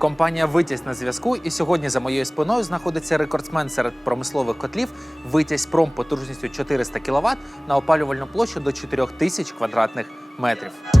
Компанія Витязь на зв'язку, і сьогодні за моєю спиною знаходиться рекордсмен серед промислових котлів Витязь Пром потужністю 400 кВт на опалювальну площу до 4000 квадратних метрів.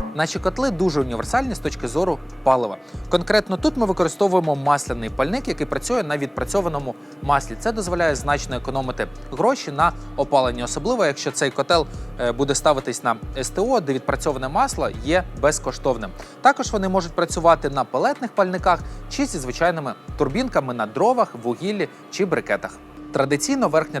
Наші котли дуже універсальні з точки зору палива. Конкретно тут ми використовуємо масляний пальник, який працює на відпрацьованому маслі. Це дозволяє значно економити гроші на опаленні, особливо якщо цей котел е, буде ставитись на СТО, де відпрацьоване масло є безкоштовним. Також вони можуть працювати на палетних пальниках чи зі звичайними турбінками на дровах, вугіллі чи брикетах. Традиційно верхня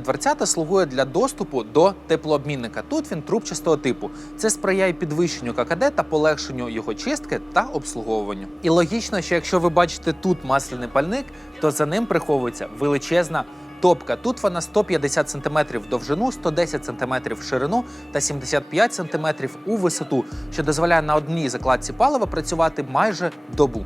дверцята слугує для доступу до теплообмінника. Тут він трубчастого типу. Це сприяє підвищенню ККД та полегшенню його чистки та обслуговуванню. І логічно, що якщо ви бачите тут масляний пальник, то за ним приховується величезна. Топка тут вона 150 см довжину, 110 см в ширину та 75 см у висоту, що дозволяє на одній закладці палива працювати майже добу.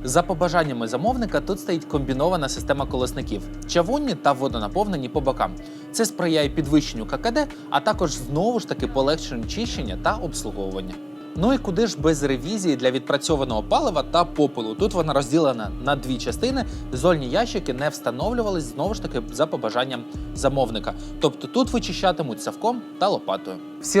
За побажаннями замовника тут стоїть комбінована система колосників, чавунні та водонаповнені по бокам. Це сприяє підвищенню ККД, а також знову ж таки полегшенню чищення та обслуговування. Ну і куди ж без ревізії для відпрацьованого палива та попелу? Тут вона розділена на дві частини. Зольні ящики не встановлювались знову ж таки за побажанням замовника. Тобто тут вичищатимуть савком та лопатою. Всі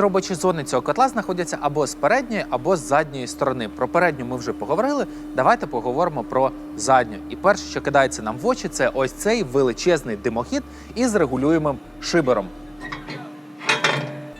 робочі зони цього котла знаходяться або з передньої, або з задньої сторони. Про передню ми вже поговорили. Давайте поговоримо про задню. І перше, що кидається нам в очі, це ось цей величезний димохід із регулюємим шибером.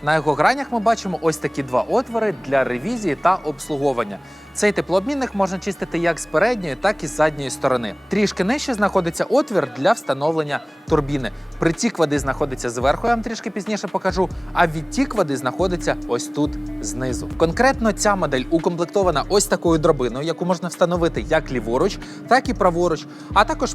На його гранях ми бачимо ось такі два отвори для ревізії та обслуговування. Цей теплообмінник можна чистити як з передньої, так і з задньої сторони. Трішки нижче знаходиться отвір для встановлення турбіни. Притік води знаходиться зверху, я вам трішки пізніше покажу. А відтік води знаходиться ось тут знизу. Конкретно ця модель укомплектована ось такою дробиною, яку можна встановити як ліворуч, так і праворуч, а також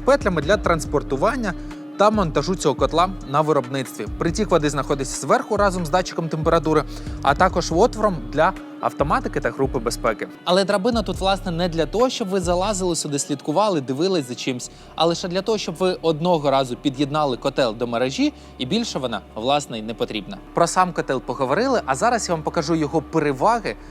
петлями для транспортування та монтажу цього котла на виробництві. Притік води знаходиться зверху разом з датчиком температури, а також отвором для автоматики та групи безпеки. Але драбина тут власне не для того, щоб ви залазили сюди, слідкували, дивились за чимсь, а лише для того, щоб ви одного разу під'єднали котел до мережі, і більше вона власне й не потрібна. Про сам котел поговорили, а зараз я вам покажу його переваги.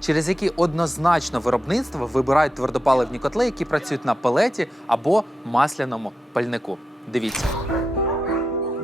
Через які однозначно виробництво вибирають твердопаливні котли, які працюють на пелеті або масляному пальнику. Дивіться.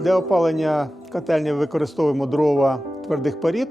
Для опалення котельні використовуємо дрова твердих порід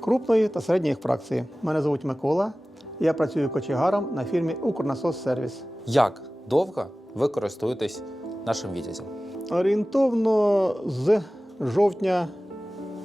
крупної та середньої фракції. Мене звуть Микола. Я працюю кочегаром на фірмі Укрнасос Сервіс. Як довго ви користуєтесь нашим вітязем? Орієнтовно з жовтня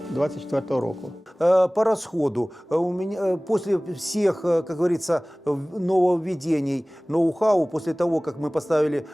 24 року. Э, По расходу э, у меня э, после всех, как говорится, нововведений, ноу-хау, после того, как мы поставили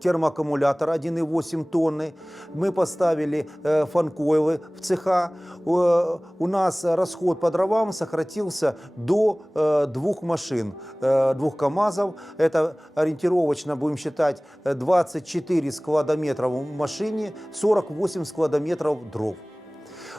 термоаккумулятор 1,8 тонны, мы поставили фанкойлы в цеха, у нас расход по дровам сократился до двух машин, двух КАМАЗов. Это ориентировочно, будем считать, э, 24 складометров в машине, 48 складометров дров.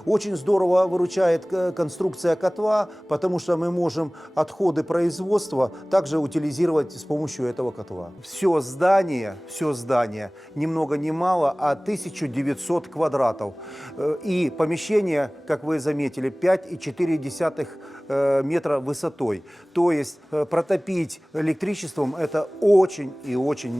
Очень здорово выручает э, конструкция котла, потому что мы можем отходы производства также утилизировать с помощью этого котла. Все здание, все здание, ни много ни мало, а 1900 квадратов. Э, И помещение, как вы заметили, 5,4 э, метра высотой. То есть протопить электричеством это очень и очень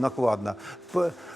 накладно.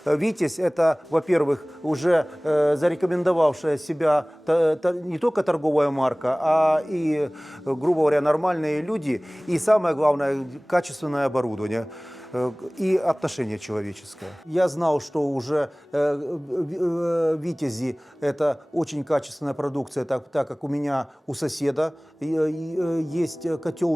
Витязь это, во-первых, уже зарекомендовавшая себя не только торговая марка, а и, э, грубо говоря, нормальные люди. И самое главное, качественное оборудование э, и отношение человеческое. Я знал, что уже э, в- э, Витязи это очень качественная продукция, так, так как у меня у соседа э, э, есть э, котел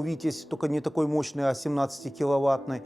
Витязь, только не такой мощный, а 17 киловаттный.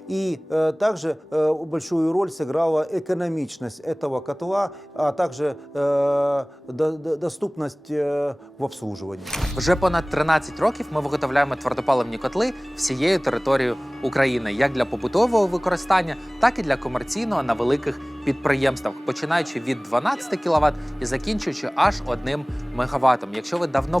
И э, также э, большую роль сыграла экономичность этого котла, а также э, до- до- доступность э, в обслуживании. Вже понад 13 років ми виготовляємо твердопаливні котли всією територією України, як для побутового використання, так і для комерційного на великих підприємствах, починаючи від 12 кВт і закінчуючи аж 1 МВт. Якщо ви давно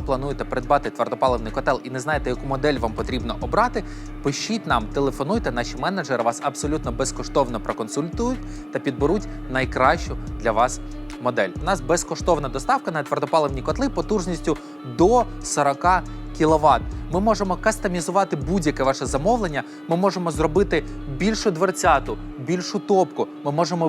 плануєте придбати твердопаливний котел і не знаєте, яку модель вам потрібно обрати, пишіть нам, телефонуйте. Наші менеджери вас абсолютно безкоштовно проконсультують та підберуть найкращу для вас модель. У нас безкоштовна доставка на твердопаливні котли потужністю до 40 кВт. Ми можемо кастомізувати будь-яке ваше замовлення. Ми можемо зробити більшу дверцяту, більшу топку. Ми можемо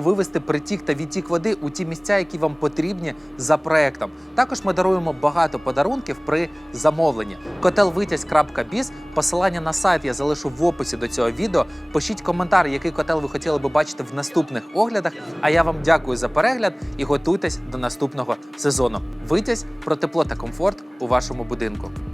вивести притік та відтік води у ті місця, які вам потрібні за проектом. Також ми даруємо багато подарунків при замовленні. Котелвитязь.біз. Посилання на сайт я залишу в описі до цього відео. Пишіть коментар, який котел ви хотіли би бачити в наступних оглядах. А я вам дякую за перегляд і готуйтесь до наступного сезону. Витязь про тепло та комфорт у вашому будинку.